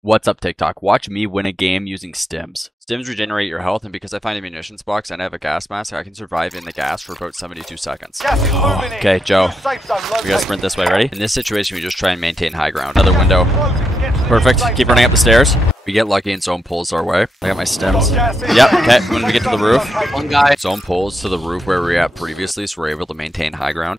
What's up, TikTok? Watch me win a game using stims. Stims regenerate your health, and because I find a munitions box and I have a gas mask, I can survive in the gas for about 72 seconds. Gas is moving in. Okay, Joe. New safe zone We gotta sprint this way, ready? In this situation, we just try and maintain high ground. Another window. Closing to get to the new Perfect. Keep running up the stairs. We get lucky and zone pulls our way. I got my stims. Yep, okay. When we get to the roof, one guy zone pulls to the roof where we were at previously, so we're able to maintain high ground.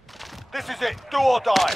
This is it. Do or die.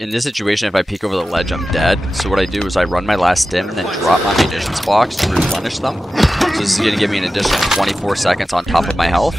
In this situation, if I peek over the ledge, I'm dead. So what I do is I run my last stim and then drop my munitions box to replenish them. So this is going to give me an additional 24 seconds on top of my health.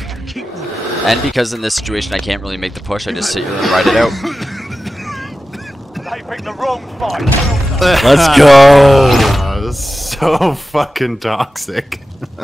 And because in this situation I can't really make the push, I just sit here and ride it out. They picked the wrong fight. Let's go! Uh, this is so fucking toxic.